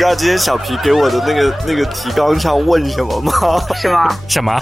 知道今天小皮给我的那个那个提纲上问什么吗？什么？什么？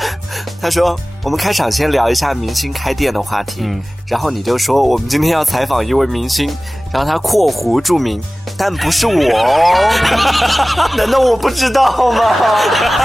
他说我们开场先聊一下明星开店的话题，嗯然后你就说我们今天要采访一位明星，然后他括弧注明。但不是我哦，难道我不知道吗？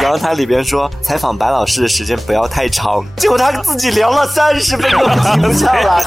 然后他里边说采访白老师的时间不要太长，结果他自己聊了三十分钟停不下来。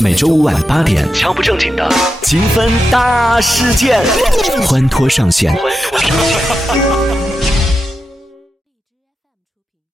每周五晚八点，强不正经的，积分大事件，欢脱上线。欢脱上线。